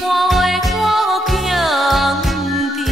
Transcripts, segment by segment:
看话看兄弟，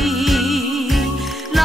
来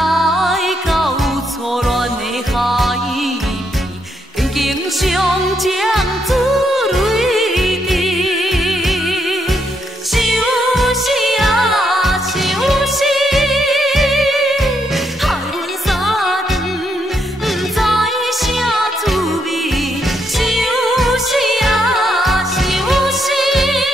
到初恋的海边，相。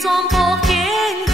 全部献给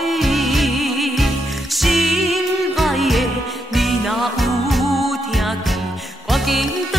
你心爱的你若有听见赶紧转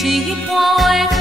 情愿化。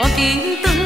con tiếng từng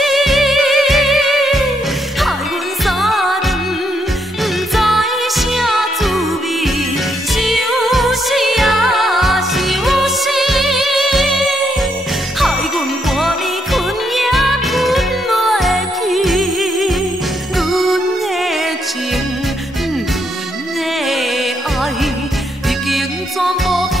全部献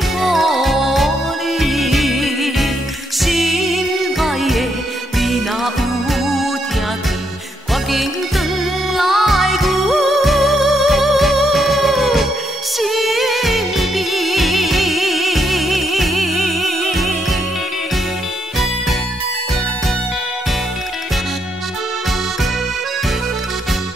给你。心爱的